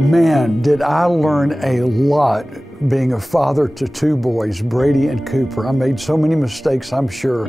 Man, did I learn a lot being a father to two boys, Brady and Cooper. I made so many mistakes, I'm sure,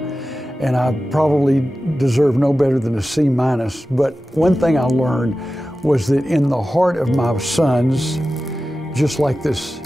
and I probably deserve no better than a C minus. But one thing I learned was that in the heart of my sons, just like this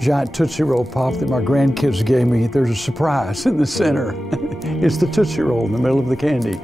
giant Tootsie Roll pop that my grandkids gave me, there's a surprise in the center. it's the Tootsie Roll in the middle of the candy.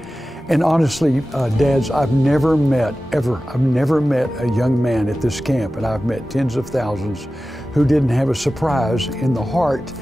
And honestly, uh, dads, I've never met, ever, I've never met a young man at this camp, and I've met tens of thousands who didn't have a surprise in the heart.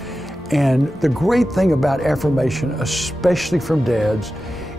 And the great thing about affirmation, especially from dads,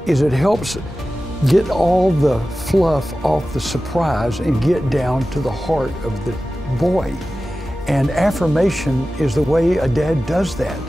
is it helps get all the fluff off the surprise and get down to the heart of the boy. And affirmation is the way a dad does that.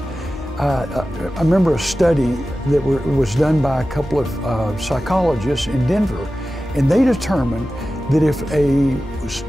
I remember a study that were, was done by a couple of uh, psychologists in Denver, and they determined that if a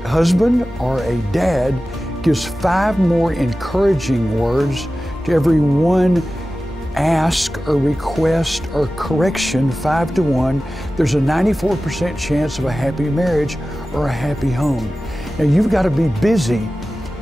husband or a dad gives five more encouraging words to every one ask or request or correction, five to one, there's a 94% chance of a happy marriage or a happy home. Now you've got to be busy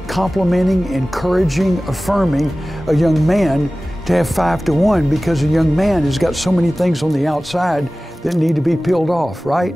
complimenting, encouraging, affirming a young man to have five to one because a young man has got so many things on the outside that need to be peeled off, right?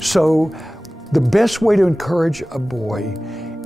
So the best way to encourage a boy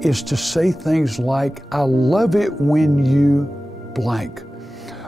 is to say things like, I love it when you blank,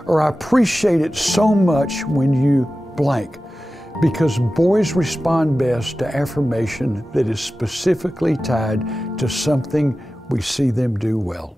or I appreciate it so much when you blank because boys respond best to affirmation that is specifically tied to something we see them do well.